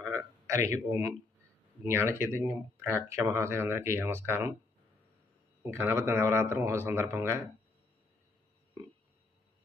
హరి ఓం జ్ఞాన చైతన్యం ప్రేక్ష మహాశయులందరికీ నమస్కారం. గణపతి నవరాత్రి మహోత్సవ సందర్భంగా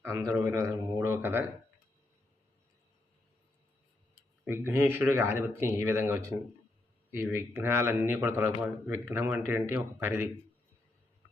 అందరూ వినోదం మూడవ కథ. విఘ్నేశ్వరుడికి ఆధిపత్యం ఈ విధంగా వచ్చింది? ఈ విఘ్నాలన్నీ కూడా తొలగిపోయి విఘ్నం అంటే ఏంటి? ఒక పరిధి.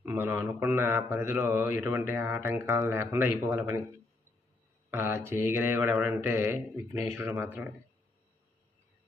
మనం అనుకున్న పరిధిలో ఎటువంటి ఆటంకాలు లేకుండా అయిపోవాలి పని. ఆ చేయగలిగే కూడా ఎవడంటే విఘ్నేశ్వరుడు మాత్రమే.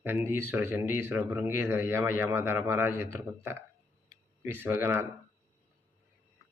నందీశ్వర చండీశ్వర భృంగేశ్వర యమ యమ ధర్మరాజ చిత్రగుప్త విశ్వగణాలు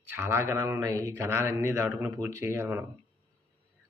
చాలా గణాలు ఉన్నాయి. ఈ గణాలన్నీ దాటుకుని పూజ చేయాలి మనం.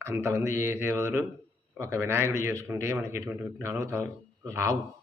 అంతమంది చేసే బదులు ఒక వినాయకుడు చేసుకుంటే మనకి ఎటువంటి విఘ్నాలు రావు.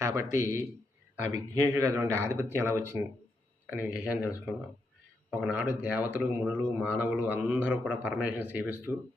కాబట్టి ఆ విఘ్నేశ్వరుడు అటువంటి ఆధిపత్యం ఎలా వచ్చింది అనే విషయాన్ని తెలుసుకుందాం. ఒకనాడు దేవతలు మునులు మానవులు అందరూ కూడా పరమేశ్వరుని సేవిస్తూ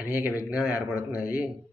అనేక విఘ్నాలు ఏర్పడుతున్నాయి.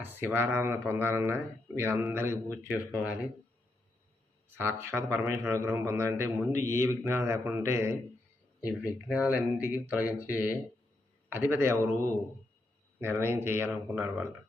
ఆ శివారాధన పొందాలన్నా మీరందరికీ పూజ చేసుకోవాలి. సాక్షాత్ పరమేశ్వర అనుగ్రహం పొందాలంటే ముందు ఏ విఘ్నాలు లేకుంటే ఈ విఘ్నాలన్నింటికి తొలగించి అధిపతి ఎవరు నిర్ణయం చేయాలనుకున్నారు వాళ్ళు.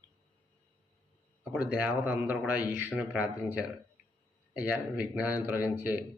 అప్పుడు దేవత అందరూ కూడా ఈశ్వరుని ప్రార్థించారు. అయ్యా విఘ్నాలను తొలగించే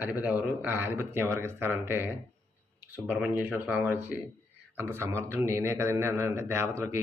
అధిపతి ఎవరు? ఆ ఆధిపత్యం ఎవరికి ఇస్తారంటే సుబ్రహ్మణ్యేశ్వర స్వామి వచ్చి అంత సమర్థుడు నేనే కదండి అన్నారంటే దేవతలకి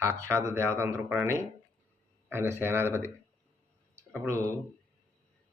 సాక్షాత్ దేవత అందరూ కూడా ఆయన సేనాధిపతి. అప్పుడు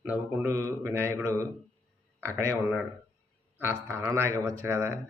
నవ్వుకుంటూ వినాయకుడు అక్కడే ఉన్నాడు. ఆ స్థానం నాకు ఇవ్వచ్చు కదా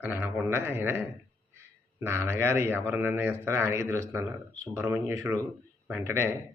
అని అనకుండా ఆయన నాన్నగారు ఎవరు నిర్ణయిస్తారో ఆయనకి తెలుస్తుంది సుబ్రహ్మణ్యేశుడు వెంటనే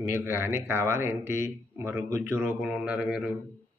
మీకు కానీ కావాలి ఏంటి? మరుగుజ్జు రూపంలో ఉన్నారు మీరు.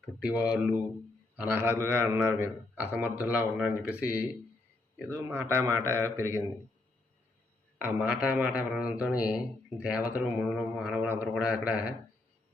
పుట్టివాళ్ళు అనాథలుగా ఉన్నారు మీరు అసమర్థుల్లా ఉన్నారని చెప్పేసి ఏదో మాట మాట పెరిగింది. ఆ మాట మాట పెరగడంతో దేవతలు మునులు మానవులు అందరూ కూడా అక్కడ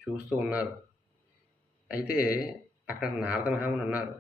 చూస్తూ ఉన్నారు. అయితే అక్కడ నారద మహాముని ఉన్నారు.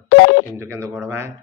ఎందుకెంత గొడవ?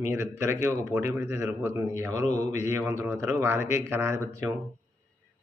మీరిద్దరికీ ఒక పోటీ పెడితే సరిపోతుంది. ఎవరు విజయవంతులు అవుతారో వాళ్ళకే ఘనాధిపత్యం.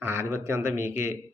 ఆధిపత్యం అంతా మీకే.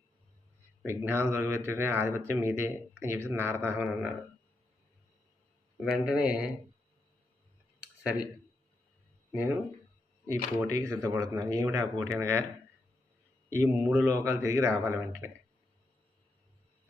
విజ్ఞానం తొలగిపెట్టిన ఆధిపత్యం మీదే అని చెప్పేసి నారద మహాముని అన్నారు. వెంటనే సరే నేను ఈ పోటీకి సిద్ధపడుతున్నాను. ఏమిటి ఆ పోటీ అనగా ఈ మూడు లోకాలు తిరిగి రావాలి వెంటనే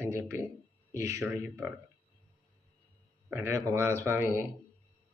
అని చెప్పి ఈశ్వరుడు చెప్పాడు. వెంటనే కుమారస్వామి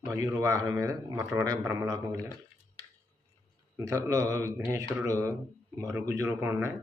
మయూర వాహనం మీద మొట్టమొదటిగా బ్రహ్మలోకం వెళ్ళాడు. ఇంతలో విఘ్నేశ్వరుడు మరుగుజ్జు రూపం ఉన్న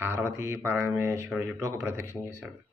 పార్వతీ పరమేశ్వరుడు చుట్టూ ఒక ప్రదక్షిణ చేశాడు.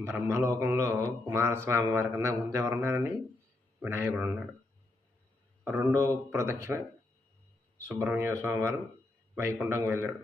బ్రహ్మలోకంలో కుమారస్వామి వారి కన్నా ముందు ఎవరున్నారని వినాయకుడు ఉన్నాడు. రెండో ప్రదక్షిణ సుబ్రహ్మణ్య స్వామి వారు వైకుంఠంకి వెళ్ళాడు.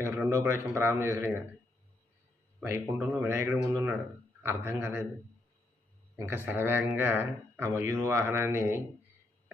ఇక రెండో ప్రదక్షిణ ప్రారంభం చేశాడు ఈయన. వైకుంఠంలో వినాయకుడి ముందు ఉన్నాడు. అర్థం కాలేదు. ఇంకా శరవేగంగా ఆ మయూర వాహనాన్ని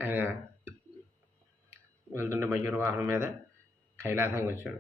ఆయన వెళ్తుంటే మయూర వాహనం మీద కైలాసానికి వచ్చాడు.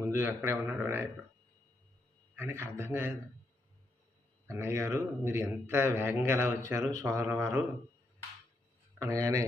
ముందు అక్కడే ఉన్నాడు వినాయకుడు. ఆయనకు అర్థం కాలేదు. అన్నయ్య గారు మీరు ఎంత వేగంగా ఎలా వచ్చారు సోదరు వారు? అనగానే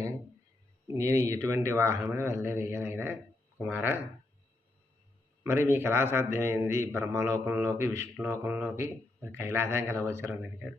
నేను ఎటువంటి వాహనమైన వెళ్ళలేదు ఆయన కుమారా. మరి మీకు ఎలా సాధ్యమైంది బ్రహ్మలోకంలోకి విష్ణులోకంలోకి మరి కైలాసానికి ఎలా వచ్చారని అడిగాడు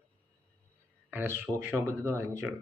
ఆయన సూక్ష్మ బుద్ధితో అంచాడు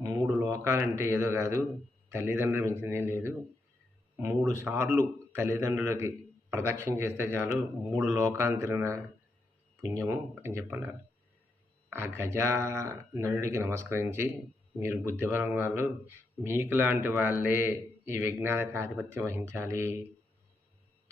మూడు లోకాలంటే ఏదో కాదు తల్లిదండ్రులు మించిందేం లేదు. మూడు సార్లు తల్లిదండ్రులకి ప్రదక్షిణ చేస్తే చాలు మూడు లోకాలు తిరిగిన పుణ్యము అని చెప్పన్నారు. ఆ గజాననుడికి నమస్కరించి మీరు బుద్ధిబలం వాళ్ళు మీకు లాంటి వాళ్ళే ఈ విజ్ఞానకు ఆధిపత్యం వహించాలి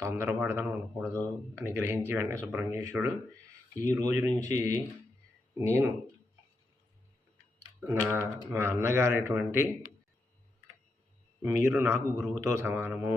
తొందరపడదని ఉండకూడదు అని గ్రహించి వెంటనే సుబ్రహ్మణ్యేశ్వరుడు ఈ రోజు నుంచి నేను నా మా అన్నగారైనటువంటి మీరు నాకు గురువుతో సమానము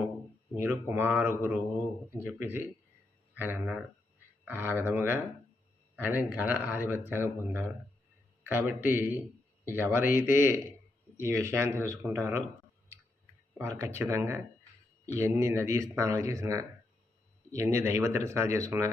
మీరు కుమార గురువు అని చెప్పేసి ఆయన అన్నాడు. ఆ విధముగా ఆయన ఘన ఆధిపత్యాన్ని పొందారు కాబట్టి ఎవరైతే ఈ విషయాన్ని తెలుసుకుంటారో వారు ఖచ్చితంగా ఎన్ని నదీ స్నానాలు చేసినా ఎన్ని దైవ దర్శనాలు చేసుకున్నా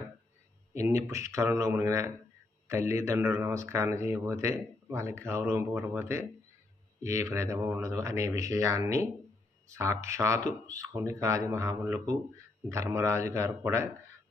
ఎన్ని పుష్కరంలో మునిగినా తల్లిదండ్రులు నమస్కారం చేయకపోతే వాళ్ళకి గౌరవింపకపోతే ఏ ఫలితము ఉండదు అనే విషయాన్ని సాక్షాత్తు సోనికాది మహాములకు ధర్మరాజు గారు కూడా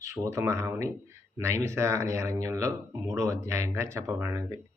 సూతమహాముని నైమిష అనే అరణ్యంలో మూడో అధ్యాయంగా చెప్పబడినది.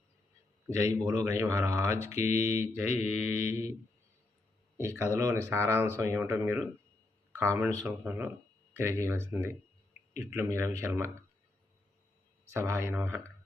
జై బోలో గణేష్ మహారాజ్కి జై. ఈ కథలోని సారాంశం ఏమిటో మీరు కామెంట్స్ రూపంలో తెలియజేయవలసింది. ఇట్లు మీ రవి శర్మ సభాయ నమః.